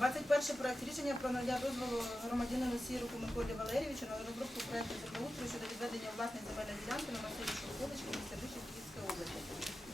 21 проект рішення про надання дозволу громадянину Сіруку Миколі Валерійовичу на розробку проекту землеустрою щодо відведення власної земельної ділянки на масиві Шовковички міста Бишів Київської області.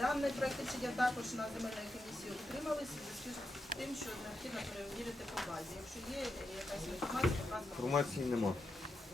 Даний проект рішення також на земельній комісії утримались у зв'язку з тим, що необхідно перевірити по базі. Якщо є якась інформація, будь ласка, Інформації нема.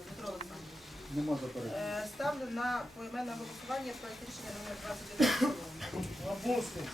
Петро Олександрович. Нема заперечень. Е, Ставлю на поіменне голосування проект рішення номер 21 в цілому. Лабовський,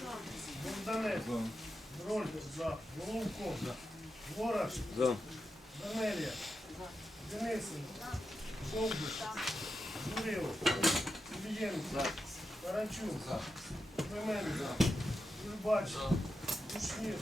Богданець, Роль за, Головко, Ворож, За. Данелія, Денисин, Довбиш, Журило, Ільєнко, Карачук, Клименко, Кульбач, Кушнір,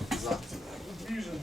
Обіжен,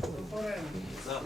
Топоренко,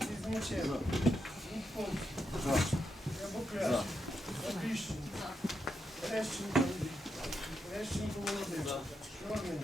Різниченко, Гудковський, Рябокляч, Обіщенко, Терещенко, Терещенко Володимир, Чорний.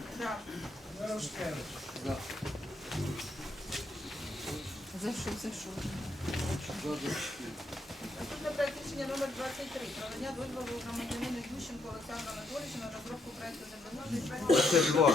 Ярошкевич, За що, за що? Наступний проект рішення номер 23 про надання дозволу громадянину Ющенко Олександру Анатолійовичу на розробку проекту землеустрою 22.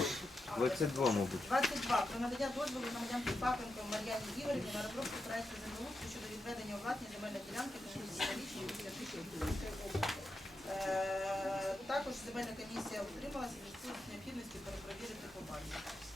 22, мабуть. 22 про надання дозволу громадянці Папенко Мар'яні Ігорівні на розробку проекту землеустрою щодо відведення у власні земельної ділянки Тишів Київської області. Е, Також земельна комісія утрималася в зв'язку з необхідністю перепровірити по базі. Е,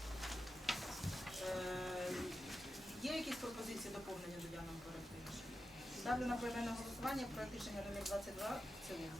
Є якісь пропозиції доповнення до даного проекту рішення? Ставлю на поіменне голосування проект рішення номер 22 в цілому.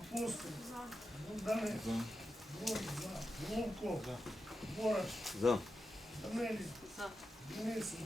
Апостол, Роль за, Головко, Ворож, За. Данелі, Денисин,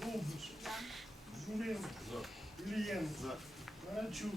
Довбиш, Журило, Ілієнко, Карачук,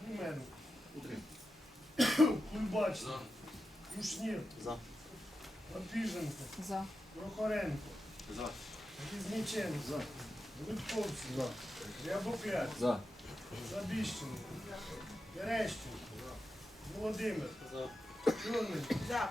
Клименко, Кульбач, Кушнір, Опіженко, За. Прохоренко, Різниченко, Гудковський, За. Рябокляч, За. Забіщенко, Терещенко, Володимир, Чорний, За.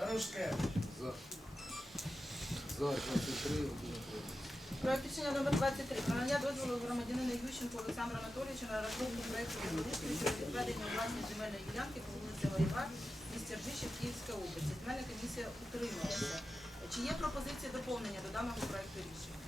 Ярошкевич, За. За. 23, Проект рішення номер 23. Про надання дозволу громадянину Ющенку Олександру Анатолійовичу на розробку проекту землеустрою щодо відведення власної земельної ділянки по вулиці Горєва, місті Ржищів, Київська область. Земельна комісія утрималася. Чи є пропозиції доповнення до даного проекту рішення?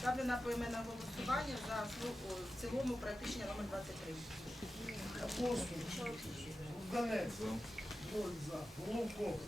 Ставлю на поіменне голосування за основу- в цілому проект рішення номер 23. Апостол, Богданець, за, Головко,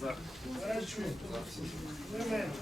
За. Карачук, Клименко,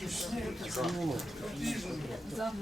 Кушнір, Опіженко, За.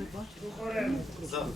Прохоренко, За.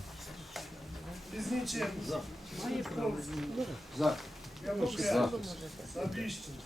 Забіщенко,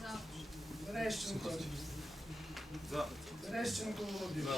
Терещенко, Терещенко Володимир,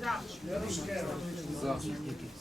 За. За.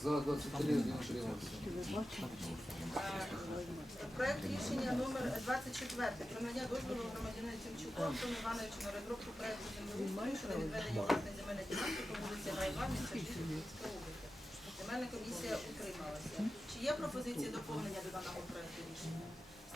За 23, 1 утримався. Проект рішення номер 24 про дозволу громадянину Тимчуку Антону Івановичу на розробку проекту землеустрою щодо відведення власної земельної ділянки по вулиці Гайва. Земельна комісія утрималася. Чи є пропозиції доповнення до даного проекту рішення?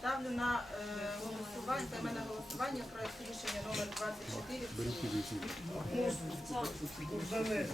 Ставлю на е, голосування, поіменне голосування проект рішення номер 24 в цілому. Апостол, Богданець,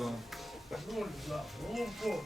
Роль за, Головко,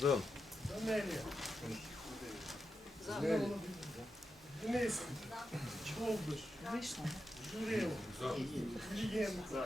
За. Данелія, Довбиш, Вийшла. Журило, Ілієнко,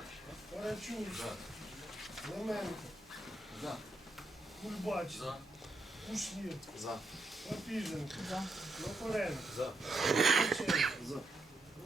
Карачук, Леменко, За. Кульбач, Кушнір, За. Опіженко, За. Прохоренко, Ткаченко,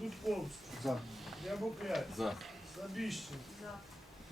Гудковський, За. Рябокляч, За. Сабіщенко,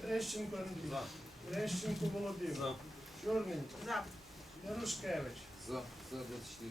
Терещенко Андрій, Терещенко Володимир, Чорненько, За. Ярошкевич, За. За 24.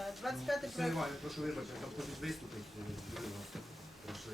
Е, 25 проект. прошу вибачення, там хтось виступить. Прийшли.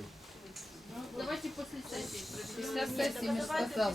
Давайте після сесії. Після сесії ми ж сказали.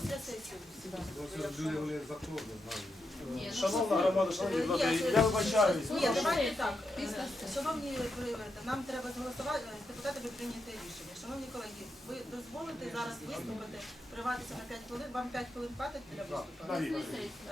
ну, Шановна громада, шановні Ні, депутати, я вибачаюсь. Ні, давайте так. Після. Шановні приводи, нам треба зголосувати, е, депутати ви прийняти рішення. Шановні колеги, ви дозволите зараз виступити, приватися на 5 хвилин, вам 5 хвилин хватить для виступу?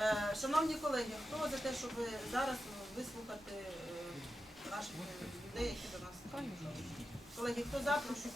Е, Шановні колеги, хто за те, щоб зараз вислухати е, наших людей, які до нас? Колеги, хто за, прошу.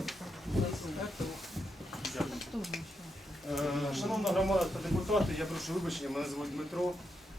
Шановна громада та депутати, я прошу вибачення, мене звуть Дмитро.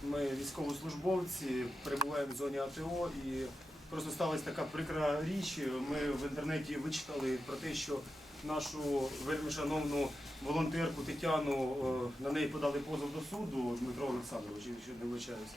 Ми військовослужбовці, перебуваємо в зоні АТО і просто сталася така прикра річ. Ми в інтернеті вичитали про те, що нашу вельми шановну волонтерку Тетяну е, на неї подали позов до суду Дмитро Олександрович, якщо не вибачаюсь.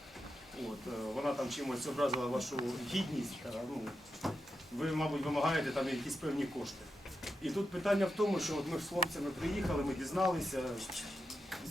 От, е, вона там чимось образила вашу гідність. Ну, ви, мабуть, вимагаєте там якісь певні кошти. І тут питання в тому, що от ми з хлопцями приїхали, ми дізналися,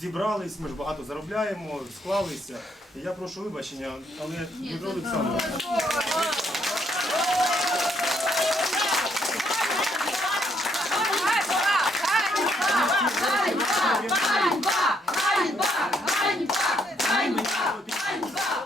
зібрались, ми ж багато заробляємо, склалися. І я прошу вибачення, але Дмитро Олександрович.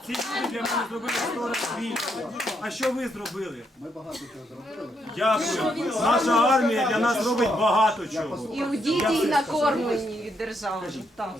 Ці люди для мене зробили 100 разів більше. А що ви зробили? Ми багато чого зробили. Дякую. Наша армія для нас робить багато чого. І у діти накормлені від держави. Так.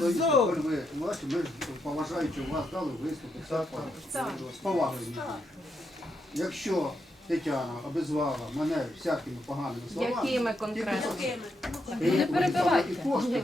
Доїсти. Тепер ви, бачите, ми ж поважаючи вас дали виступи. Так, так. З повагою. Якщо Тетяна обізвала мене всякими поганими словами, Якими конкретно? не перебивайте.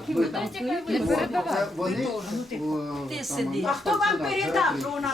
Ви там. Не перебивайте. вони, Ти сиди. А хто вам передав, що вона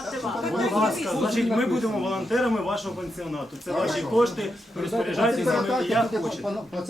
Будь ласка, значить, ми будемо волонтерами вашого пансіонату. Це ваші кошти, розпоряджайтеся ними, як хочете. По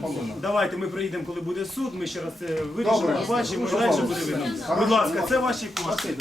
положено. Давайте ми приїдемо, коли буде суд, ми ще раз це вирішимо, Добре. побачимо, і Дуже далі добре. буде видно. Будь ласка, це ваші кошти.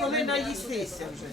Коли наїстися вже.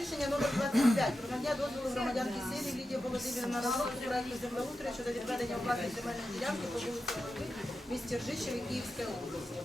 Рішення номер 25 про надання дозволу громадянки Сирії Лідії Володимирівни на розробку проекту землеустрою щодо відведення власної земельної ділянки по вулиці Голови, місті Ржищеві, Київської області.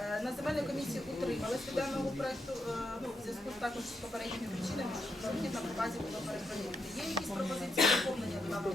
Е, На земельній комісії утрималися даного проекту е, ну, в зв'язку також з попередніми причинами, що на базі було перепровірити. Є якісь пропозиції доповнення до даного?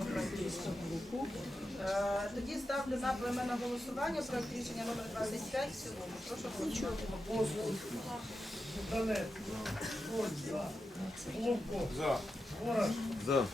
Е, Тоді ставлю на поіменне голосування проект рішення номер 25 в цілому. Прошу голосувати. Апостол. За. Головко. За. Ворож. За.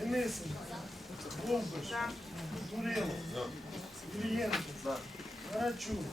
Денисин. Довбиш. Турило. Ілієнко. Карачук.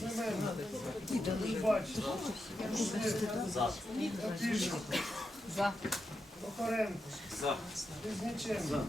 Семенов. Кузьбач. Кушнір. Опішко. За. Різниченко.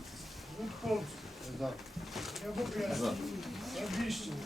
Гудковський. За. Ябукяк. Обіщенко.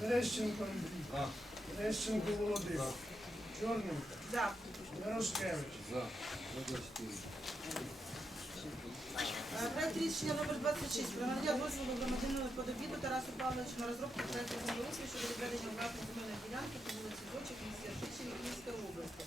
Терещенко Андрій. Терещенко Володимир. За. Ярошкевич. За. За 24. Е, Проект рішення номер 26 про надання дозволу громадянину Подобіду Тарасу Павловичу на розробку проекту землеустрою щодо відведення власної земельної ділянки по вулиці Дочик, місті Ржичеві, Київської області.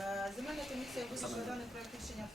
Е, Земельна комісія визначила даний проект рішення в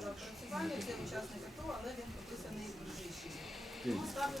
для опрацювання. Це учасник АТО, але він прописаний в Ржичеві. Тому ставлю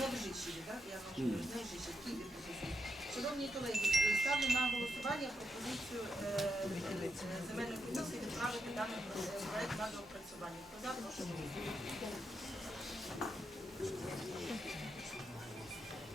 не в Ржичеві, так? Я вам кажу, не в Ржичеві, в Києві прописаний. Шановні колеги, ставлю на голосування пропозицію е, земельної комісії відправити даний проект на доопрацювання. Хто за, прошу голосувати.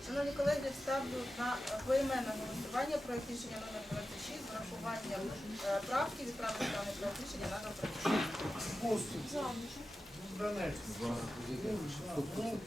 Шановні колеги, ставлю на поіменне голосування проект рішення номер 26 з врахуванням е, правки відправити даний проект рішення на доопрацювання.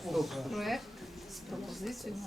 Головко. Проект з пропозицією на.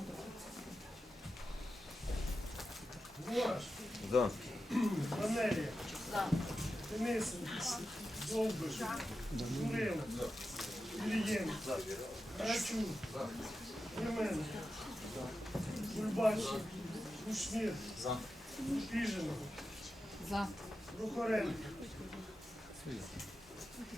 Ворож. За. Анелія. Денисин. Довбиш. Турило. Ілієнко. Карачук. Семенов. Кульбач. Кушнір. Піжинов. За. Прохоренко.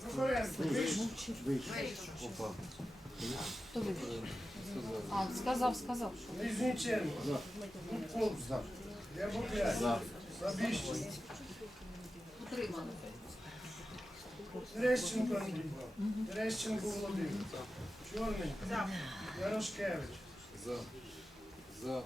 Прохоренко. Вийшов. Хто вийшов? А, сказав, сказав, що. Різниченко. Гудков. За. Ябукляк. Забіщенко. Утримано. Терещенко Андрій. Терещенко Володимир. Чорний. За. Ярошкевич. За. За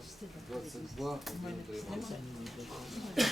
22.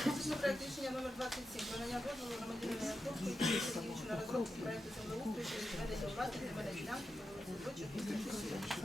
Один проект рішення номер 27 про надання дозволу громадянину Янковського Юрію Сергійовичу на розробку проекту землеустрою щодо відведення у власність земельної ділянки по вулиці Дочок.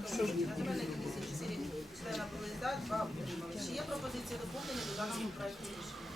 На земельній комісії 4 члена були за, 2 утримали. Чи є пропозиції доповнення до даного проекту рішення?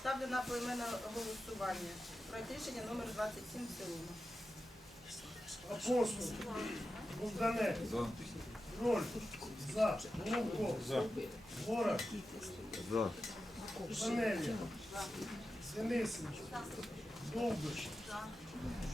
Ставлю на поіменне голосування. Проект рішення номер 27 в цілому. Апостол. Богданець. За. Кроль. За. Головко. Ворог. За. Данелія. Денисенко. Довбиш.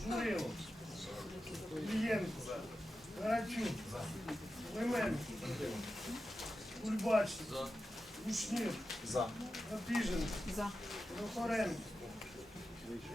Журило. Ілієнко. Карачук. Леменко. Кульбач. Ушнір. Напіженко. За. Прохоренко.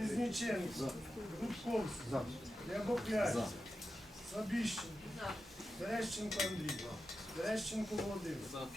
Різниченко. Рудковський. За. Рябокляй. Сабіщенко. Терещенко Андрій. Терещенко Володимир.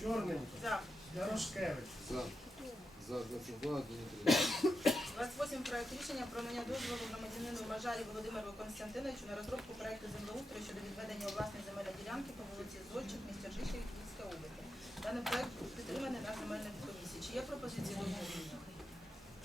Чорненько. За. Ярошкевич. За. За 22, 1 утримався. 28 проект рішення про надання дозволу громадянину Мажарі Володимиру Константиновичу на розробку проекту землеустрою щодо відведення у власні земельної ділянки по вулиці Зодчих, місті Ржищів, Київська область. Даний проект підтриманий на земельній комісії. Чи є пропозиції до голосування?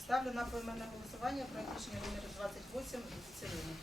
Ставлю на поіменне голосування проект рішення номер 28 в цілому.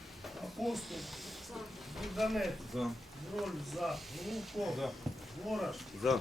Апостол. Богданець. За. Роль за. Головко. Ворож. За.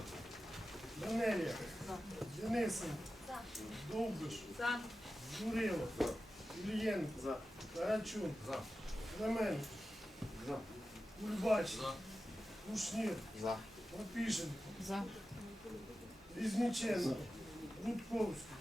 Данелія. Денисенко. Довбиш. За. Журило. Ілієнко. Карачун. Клименко. Кульбач. Кушнір. Опішенко. За. Різниченко. Рудковський.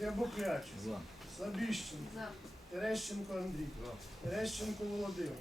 Рябокляч. Сабіщенко. Терещенко Андрій. Терещенко Володимир.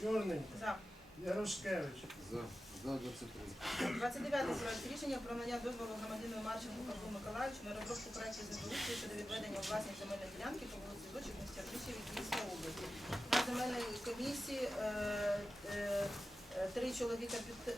Чорний. За. Ярошкевич. За. За 23. 29 проект рішення про надання дозволу громадянину Марченку Павлу Миколаївичу на розробку проекту землеустрою щодо відведення власної земельної ділянки по вулиці Зочик, місті Ржищів, Київської області. На земельній комісії е, е, три чоловіка під, е,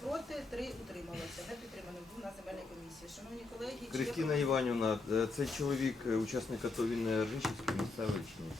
проти, три утрималися. Не підтриманий був на земельній комісії. Шановні колеги, чи є Кристина Іванівна, е, цей чоловік е, учасник АТО, він не Ржищівський місцевий чи ні?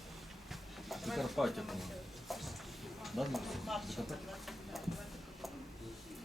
Закарпаття,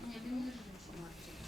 Ні, він не жив, Марченко.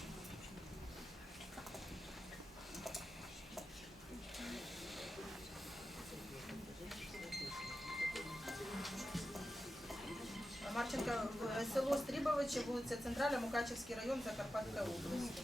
Марченка, е, село Стрібовичі, вулиця Центральна, Мукачевський район, Закарпатська область.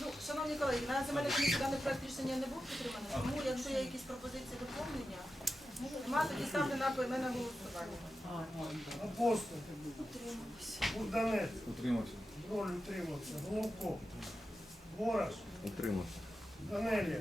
Ну, шановні колеги, на земельній комісії даний проект рішення не був підтриманий, тому якщо є якісь пропозиції доповнення, нема, тоді ставлю на поіменне голосування. Апостол. Богданець. Роль утримався. Головко. Ворож. Утримався. Данелія.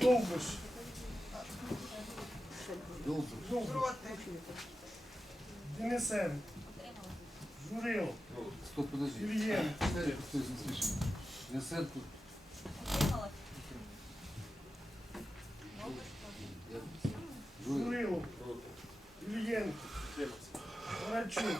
Довбиш. Довбиш. Денисенко. Журило. Стоп, подожди. Винсенту. Я- Журил. Журило. Ілієнко. Карачун.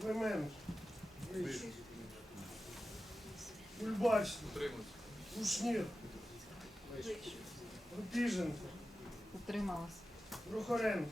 Клименко. Кульбач. Ушнір. Рутиженко. Утрималась. Прохоренко.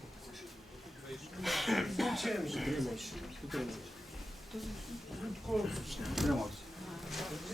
Зінченко.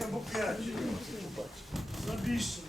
Рябокляч. Забіщенко.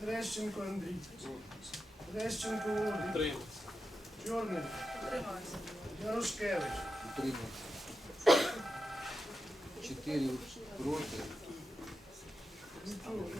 Терещенко Андрій. Терещенко Володимир. Чорний. Ярошкевич. Чотири проти.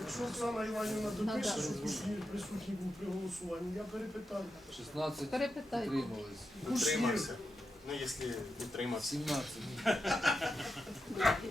Якщо Оксана Іванівна допише, що Кушнір присутній був при голосуванні, я перепитав. 16 Перепитай. утримались. Кушнір. Ну, якщо відтримався. 17.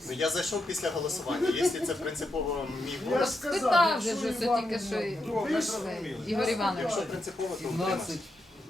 Ну я зайшов після голосування. Якщо це принципово мій Я голос, сказав, Спитав же, що це тільки що допише, Ігор Іванович. якщо принципово, то 17 утримався.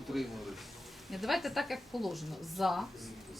утримались. Ні, Давайте так, як положено. За,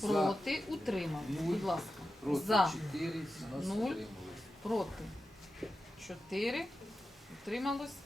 За. проти, утримав. Будь ласка. Проти За. 4, 17 Нуль. утримались. Проти. Чотири. Утрималось.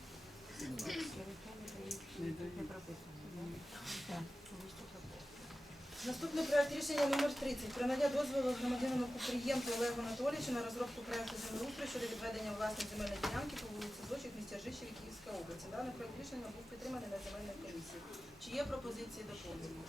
Наступний проект рішення номер 30 про надання дозволу громадянину Купрієнку Олегу Анатолійовичу на розробку проекту землеустрою щодо відведення власної земельної ділянки по вулиці Зочик, місті Ржищів, Київська область. Даний проект рішення був підтриманий на земельній комісії. Чи є пропозиції доповнення?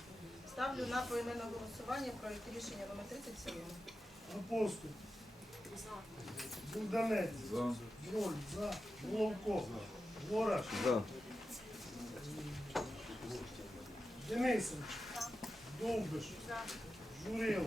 Ставлю на поіменне голосування проект рішення номер 30 в цілому. Апостол. Богданець. Роль. За. Головко. Ворож. За. Денисенко. Довбиш. Журило.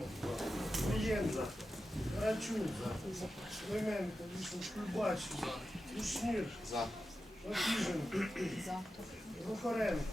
Клієнко. Карачун. Клименко. Кульбач. Кушнір. За. Лапіженко, За. Прохоренко,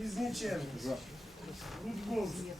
Різниченко, Рудковський,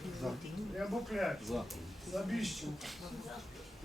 Рябокляч, Забіщенко,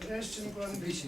Терещенко Андрій,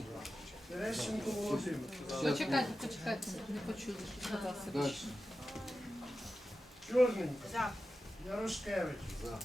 Терещенко Володимир, Почекайте, почекайте, не почули, що Чорненько, За. Ярошкевич, За.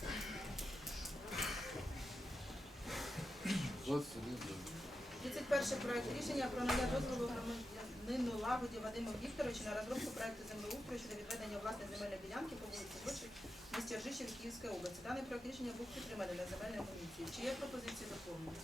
21 за. 31 проект рішення про надання дозволу громадянину Лагоді Вадиму Вікторовичу на розробку проекту землеустрою щодо відведення власної земельної ділянки по вулиці Зочик, в місті Ржищів Київської області. Даний проект рішення був підтриманий на земельній комісії. Чи є пропозиції доповнення?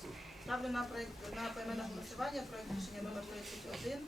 Ставлю на проект на поіменне голосування проект рішення номер 31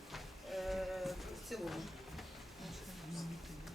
е, в цілому.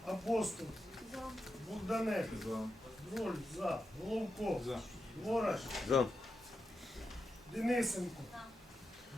Апостол, Богданець, Роль, За, Головко, Ворож, За. Денисенко,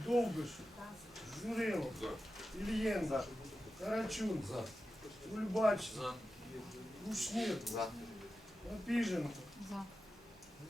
Довбиш, Журило, Ільєнко, Карачун, Ульбач, Кушнір, Лапіженко, За.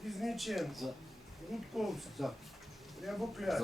Різниченко, Рудковський, Рябокляч,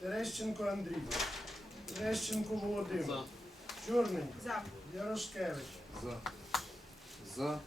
Терещенко Андрій, Терещенко Володимир, Чорненько, За. Ярошкевич, За. За.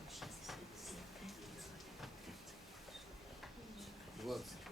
20.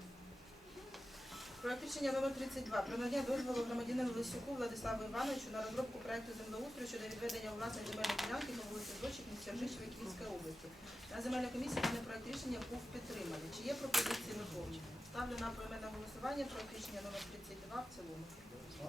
Проект рішення номер 32 про надання дозволу громадянину Лисюку Владиславу Івановичу на розробку проекту землеустрою щодо відведення у власної земельної ділянки по вулиці Зочик, місті Ржищеві, Київської області. На земельній комісії даний проект рішення був підтриманий. Чи є пропозиції доповнення? Ставлю на поіменне голосування проект рішення номер 32 в цілому.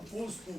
Апостол,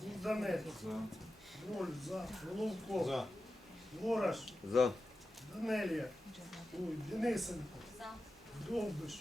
Богданець, Роль, За, Головко, Ворож, За. Данелія, ой, Денисенко, Довбиш,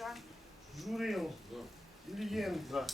Журило, Ільєнко,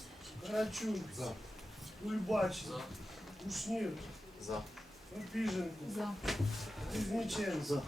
Карачун, Ульбач, Кушнір, За. Різниченко,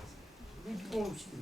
Рудковський,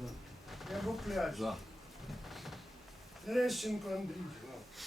Рябокляч, За. Терещенко Андрій,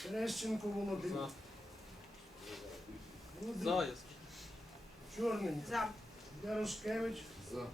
Терещенко Володимир. Володимир. За. Ярошкевич, За.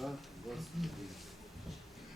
За. 21.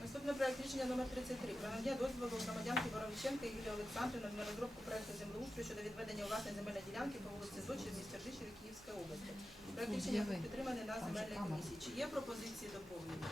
Наступний проект рішення номер 33 про надання дозволу громадянки Боровиченка Юлії Олександрівни на розробку проекту землеустрою щодо відведення власної земельної ділянки по вулиці Зочі в місті Ржищеві Київської області. Проект рішення був підтриманий на земельній комісії. Чи є пропозиції доповнення?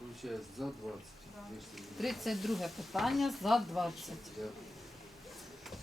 Получается за 20. 32 питання за 20.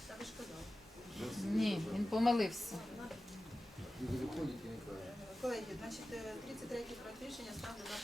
Так ви ж казали. Ні, він помилився. Е, Колеги, значить, е, 33 проект рішення ставлю на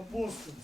ласка. Апостол,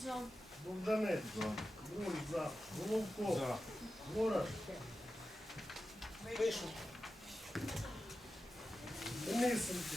Богданець, Роль, За, Головко, Ворож, Денисенко,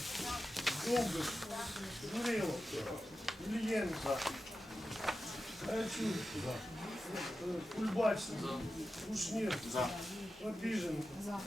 Довбиш, Журило, Ільєнко, Карачун, Кульбач, Кушнір, Лапіженко, За.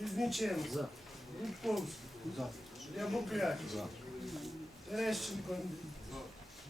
Різниченко, Рудковський, Рябокляч, Терещенко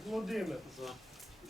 Володимир,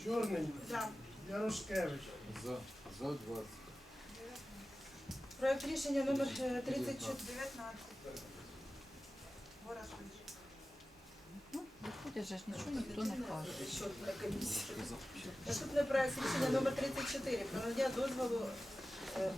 Чорненько, За. Ярошкевич, За. За 20. Проект рішення номер е, 34. Ну, виходить же ж нічого ніхто не каже. Наступний проект рішення номер 34 про надання дозволу е,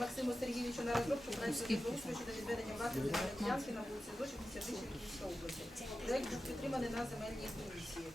Максиму Сергійовичу на розробку проекту землеустрою щодо відведення власної ділянки на вулиці Зочі в місті Ржищеві Київської області. Проект був підтриманий на земельній комісії.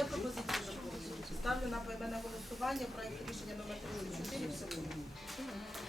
Є пропозиції доповнення? Ставлю на поіменне голосування проект рішення номер 34 в цілому.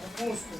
Апостол,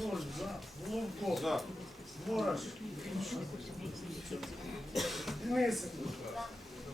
Роль, За, Головко, Ворож, Денисенко,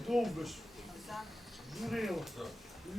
Довбиш, Журило,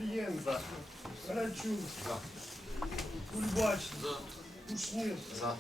Ільєнко, Карачун, Кульбач, Кушнір, За.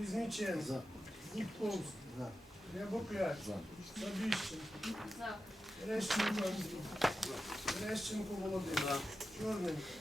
Різниченко, Гудковський, Рябокляч, Забіщенко, Терещенко Андрій, Терещенко Володимир,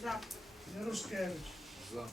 За. Ярошкевич. За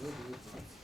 19.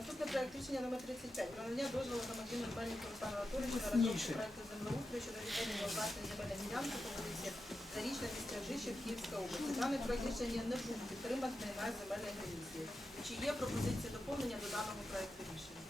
Наступний проект рішення номер 35 про надання дозволу громадянину Бальнику Руслану Анатолійовичу на розробку проекту землеустрою щодо відведення власної земельної ділянки по вулиці Зарічна місті Ржищів Київська область. Даний проект рішення не був підтриманий на земельній комісії. Чи є пропозиції доповнення до даного проекту рішення?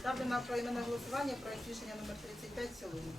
Ставлю на поіменне голосування проект рішення номер 35 в цілому.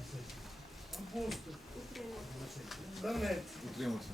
Богданець. Утримався.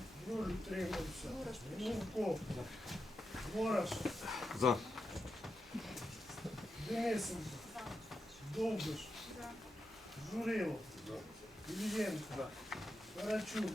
Утримався. Головко. Ворож. За. Денисенко. Довбиш. Журило. Ілієнко. Карачун.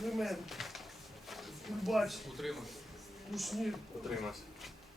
Клименко. Кульбач. Кушнір.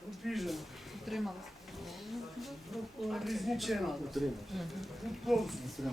Рупіжин. Утрималась. Різниченко. Гудковський.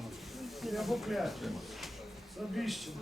Рябокляк. Сабіщенко.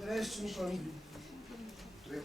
Терещенко Андрій.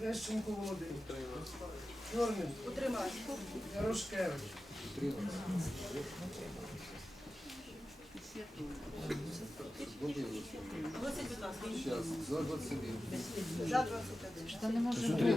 Терещенко Володимир. Чорний. Утрималась. Ярошкевич. Голосуйте, будь ласка. Сейчас. За 21. За 21. Та не може бути.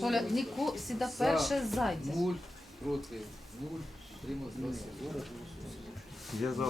Коля, Ніко, сюди перше зайде. Нуль. Проти. Нуль. Утримався. 22. Я за.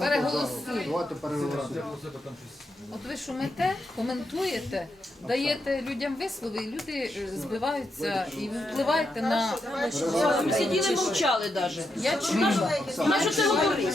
Переголосуй. Давайте переголосуємо. От ви шумите, коментуєте, даєте людям вислови, і люди е, збиваються і ви впливаєте на. Ми сиділи мовчали навіть. Я чую. На що ти говориш?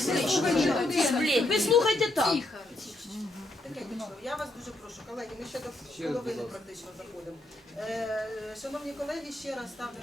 Ви слухайте. Таке. Я вас дуже прошу, колеги, ми ще до половини практично заходимо. Е, шановні колеги, ще раз ставлю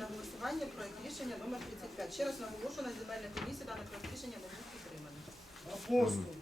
на голосування проект рішення номер 35. Ще раз наголошую на земельній комісії даний проект рішення не був підтриманий. Апостол.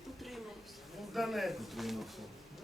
Богданець.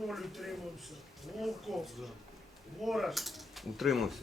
Роль утримався. Головко. Ворож. Утримався.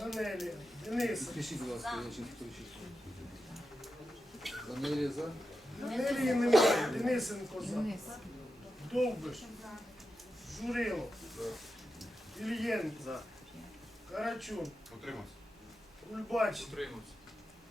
Данелія. Денисенко. Пишіть, будь ласка, я ще перечислю. Данелія за. Данелії немає. Денисенко за. Денис. Довбиш. Журило. Ільєнко. Карачун. Кульбач.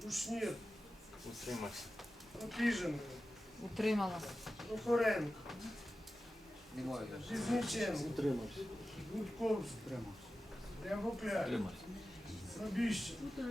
Кушнір. Опіженко. Утрималась. Прохоренко. Немає. Різниченко. Гудковський. Рябокляк. Сабіщенко.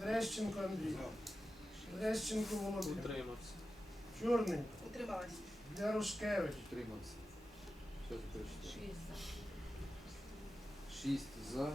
Терещенко Андрій. Терещенко Володимир. Чорний. Утрималась. Ярошкевич. Утримався. Зараз перечислю. Шість за.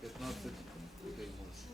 П'ятнадцять утрималося.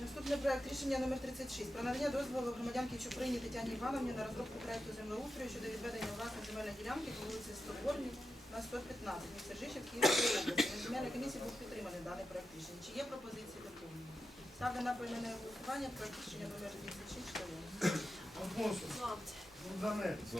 Наступний проект рішення номер 36 про надання дозволу громадянки Чуприні Тетяні Івановні на розробку проекту землеустрою щодо відведення власної земельної ділянки по вулиці Соборній на 115 місце Жишів Київської області. На земельній комісії був підтриманий даний проект рішення. Чи є пропозиції доповнення? Ставлю на поіменне голосування проект рішення номер 36 членів. Апостол. Богданець.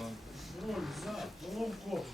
Роль. За. Головко.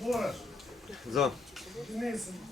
Ворож. За. Денисенко.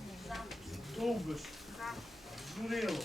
Довбиш. Журило.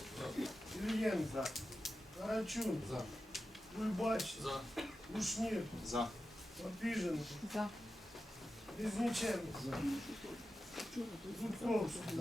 Ільєнко. Карачун. Кульбач. Кушнір. За. Опіженко. За. Різниченко. Гудковський.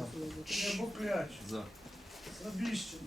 Рябокляч. Сабіщенко.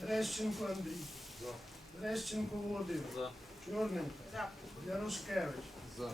Терещенко Андрій. Терещенко Володимир. Чорненько. За. Ярошкевич. За.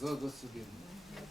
За 21.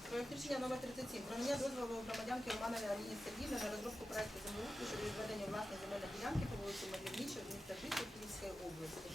Проект рішення номер 37 про надання дозволу громадянки Романові Аліні Сергіївни на розробку проекту землеустрою щодо відведення власної земельної ділянки по вулиці Мальовнича в міста Житів Київської області.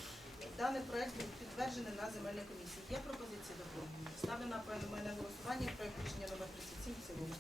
Даний проект був підтверджений на земельній комісії. Є пропозиції до доповнення? Ставлю на поіменне голосування проект рішення номер 37 в цілому.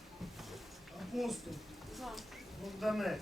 Апостол. Богданець.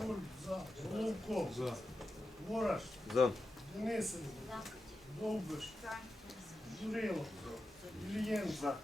Нуль. За. Головко. Ворож. За. Денисенко. Довбиш. Журило. Ільєнко.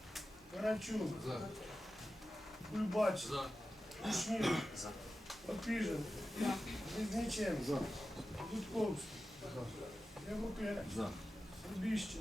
Карачун. За. Кульбач. Кушнір. Опіженко. Різниченко. Гудковський. Рябокляч. Рубіщенко.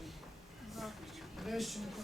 Терещенко.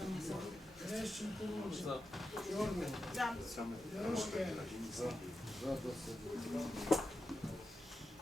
Грещенко. За. Чорний. За. Ярошкевич. За 21.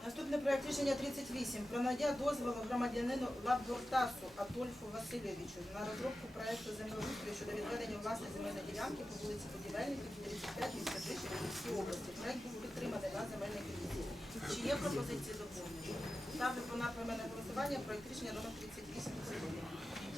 Наступний проект рішення 38 про надання дозволу громадянину Лабдортасу Адольфу Васильовичу на розробку проекту землеустрою щодо відведення власної земельної ділянки по вулиці Будівельників 35 міста Жишів Львівській області. Проект був підтриманий на земельній комісії. Чи є пропозиції доповнення? Ставлю по на голосування проект рішення номер 38 в цілому.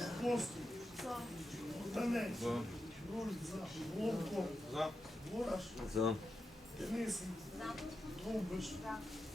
Апостол. Богданець. Руль. За. Головко. Ворож. За. Денисенко. Довбиш. Журило. Ільєнко.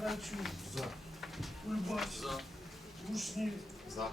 Грачук, Кульбач, Кушнір, За.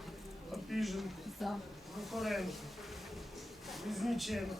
Апіженко, За. Прохоренко, Різниченко,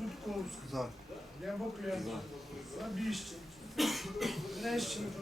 Рудковський, Рябокляк, Лабіщенко, Лещенко,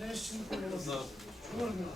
Лещенко, Чорний,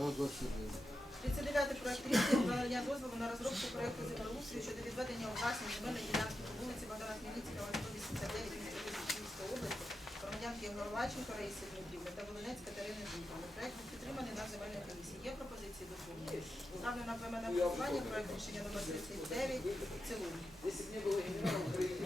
21. 39 проект рішення надання дозволу на розробку проекту землеустрою щодо відведення у власність земельної ділянки по вулиці Богдана Хмельницького, 189, міста Київської області, громадянки Горлаченко Раїси Дмитрівни та Волинець Катерини Дмитрівни. Проект був підтриманий на земельній комісії. Є пропозиції до доповнення. Ставлю на поіменне голосування проект рішення номер 39 в цілому.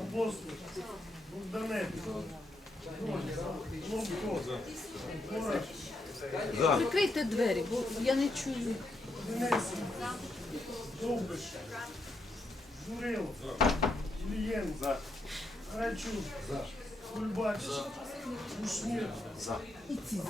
Апостол, Богданенко, Ломко, За. Відкрийте двері, бо я не чую. Денисин, Довбиш, Журило, Ілієнко, Грачук, Кульбач, Кушнір,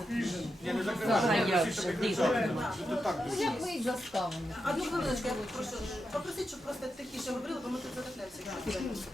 Піжен, Ну, Як ми їх заставимо? Одну хвилиночку, я прошу, попросіть, щоб просто тихіше говорили, бо ми тут задихнемося.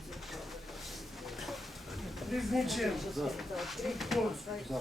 Рудковський,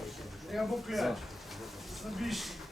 Рябокляч, Сабіщенко,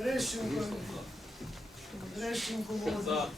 Терещенко, Терещенко Володимир,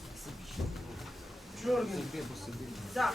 Чорний, За.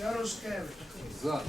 Ярошкевич, За.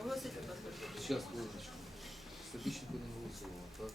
Оголосіть, будь ласка. Сейчас, хвилиночку. Стабіченко не голосував, так?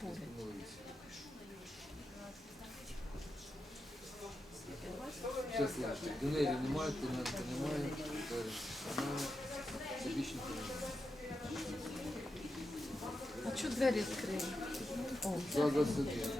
Помилився. Сейчас, хвилиночку. Дунелі немає, Тиненко немає, Дарич немає. А чого двері відкрили? За 21.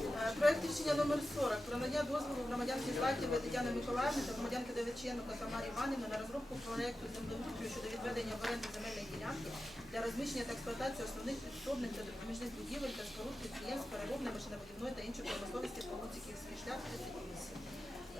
Е, Проект рішення номер 40 про надання дозволу громадянки Златєвої Тетяни Миколаївни та громадянки Девиченко Тамарі Іванівни на розробку проекту землеустрою щодо відведення в оренду земельної ділянки для розміщення та експлуатації основних підсобних та допоміжних будівель та споруд підприємств переробної машинобудівної та іншої промисловості по вулиці Київський шлях 38.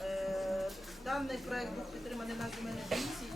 Е, Даний проект був підтриманий на земельній комісії.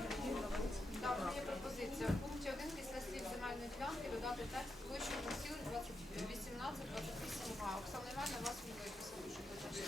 Так, є пропозиція. В пункті 1 після слів земельної ділянки додати текст площу посіл 18-28 га. Оксана Івановна, вас не виписали, що це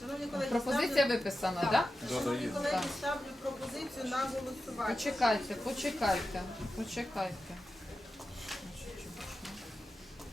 Шановні колеги, пропозиція ставлю- виписана, так? Да? Шановні колеги, ставлю пропозицію на голосування. Почекайте, почекайте, почекайте.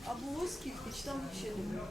А було скільки? Чи там взагалі не було?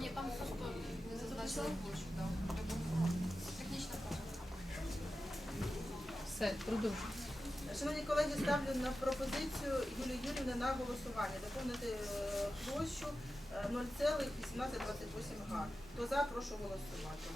Ні, там просто не зазначили площу, так. Все, продовжуйте. Шановні колеги, ставлю на пропозицію Юлії Юрівни на голосування. Доповнити е, площу е, 0,1828 га. Хто за, прошу голосувати.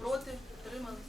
Проти? Трималися?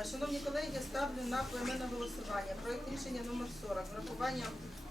Е, Шановні колеги, ставлю на поіменне голосування. Проект рішення номер 40. Врахування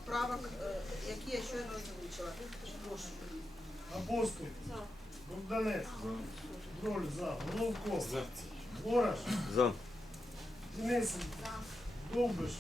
правок, е, які я щойно озвучила. Прошу. Апостол, Богданець, Броль, за, Головко, Ворож, За. Денисин, Довбиш,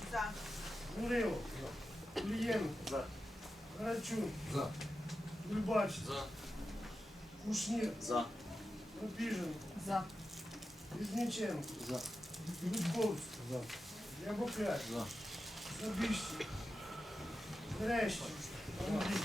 Журило, Ілієнко, Грачук, За. Кульбач, Кушнір, За. Опіженко, За. Різниченко, За. Рудковський, Ябокляк, За. Забіщенко, Терещенко, Андрій,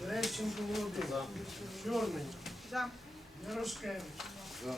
Терещенко Володимир, Чорний, За. Ярошкевич, За.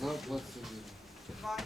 За 21. 20.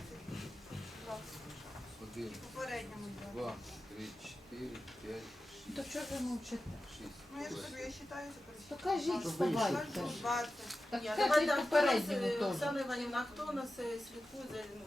Один, Попередньому. два, три, чотири, п'ять, То чого ви мовчите? шість. Ну, я ж тобі, я вважаю, То кажіть, вставайте. 20. Так кажіть давайте, нас, попередньому теж. Оксана Іванівна, а хто у нас е, слідкує за, ну,